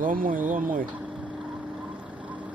Ламай, ламай.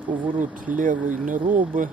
Поворот лівий не роби.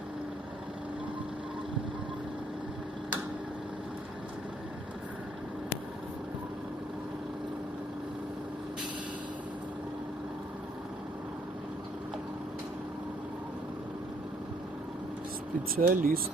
Спеціаліст.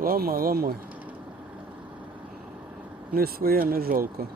Ламай, ламай. Не своє не жалко.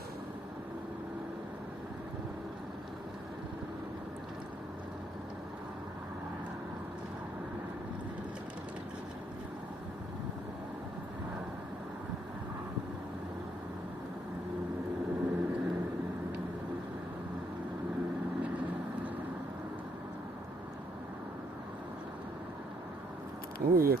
Ой, як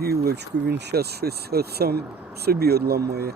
гілочку він зараз щось от сам собі одламає.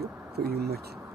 Йоп, мать.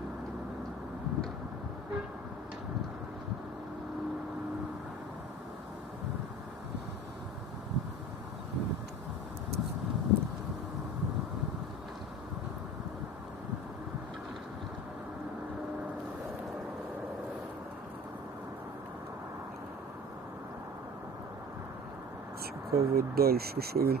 Цікаво далі, що він.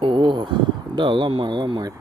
О, да, ламай, ламай.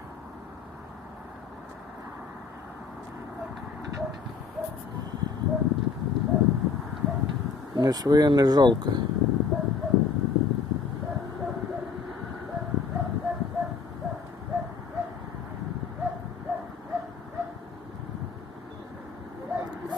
Не своє не жалко.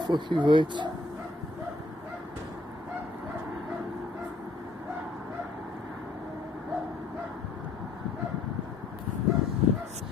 Фахівець.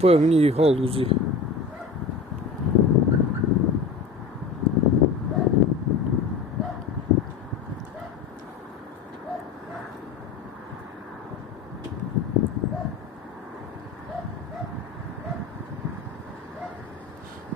Певній галузі.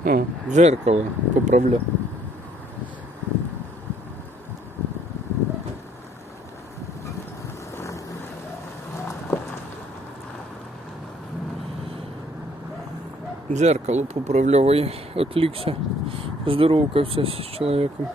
О, зеркало поправляю. Зеркало поправляю. Отлікся. Здоровкався з чоловіком.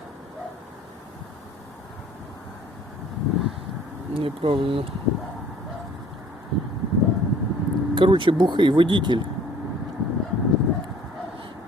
Неправильно. Короче, бухий водитель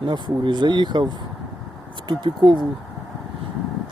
на фурі заїхав в тупікову,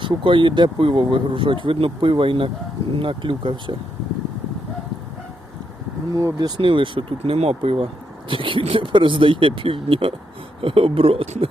шукає де пиво вигружати. Видно, пива і наклюкався. Йому об'яснили, що тут нема пива. Як він тепер здає півдня обратно.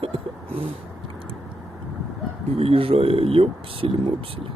Виїжджає йопсіль-мопсіль.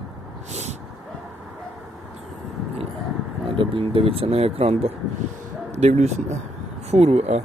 Треба, блін, дивитися на екран, бо дивлюсь на фуру, а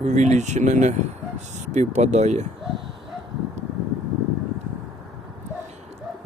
увеличене не співпадає.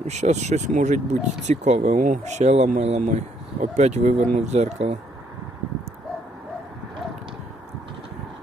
Зараз щось може бути цікаве. О, ще ламай, ламай. Опять вивернув зеркало.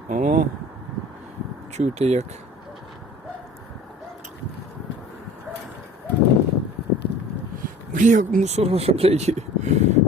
О, чути як. Як мусора, блядь,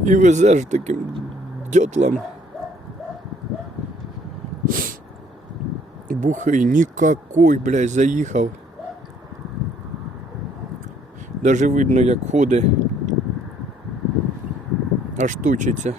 і везеш таким дьотлом. Бухий, никакой, блядь, заїхав. Даже видно, як ходить. Аж тучиться.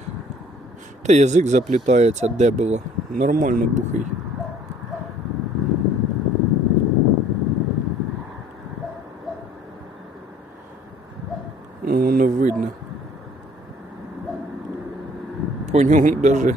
Та язик заплітається, дебило. Нормально бухий. Воно видно. По ньому даже.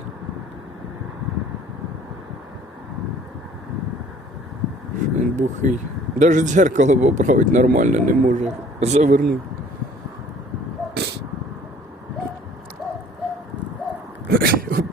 Він бухий. Даже дзеркало поправити нормально не може. Завернути.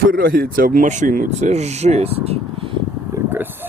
Опирається об машину. Це жесть. Якась.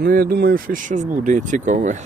Ну, я думаю, що щось буде цікаве.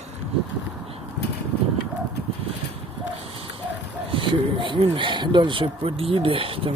Він далі під'їде, там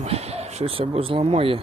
щось або зламає.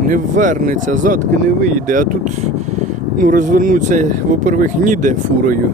Не вернеться, задки не вийде, а тут ну, розвернуться, во-первых, ніде фурою.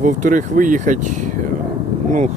Во-вторых, виїхати, е, ну,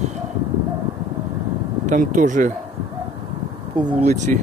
там теж по вулиці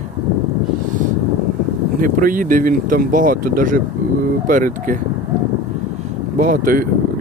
не проїде він там багато, навіть передки. Багато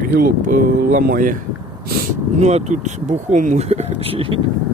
гілок е, ламає. Ну а тут бухому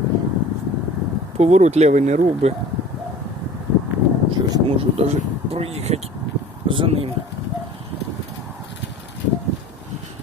поворот лівий не робить. Щось можу навіть проїхати за ним.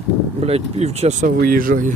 Блять, півчаса виїжджає.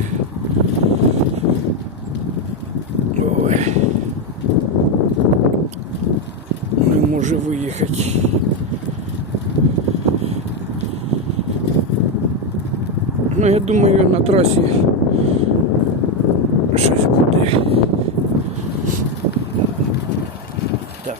може виїхати. Ну, я думаю, на трасі щось буде. Так,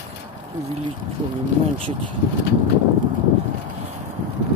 увеличить, уменьшить.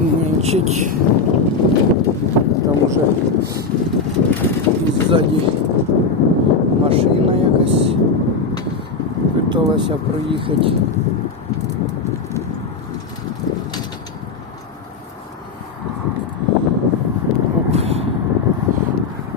Уменьшить. Там уже і ззаді машина якась питалася проїхати.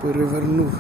Перевернув.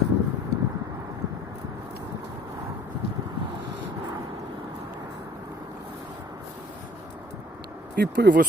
І пиво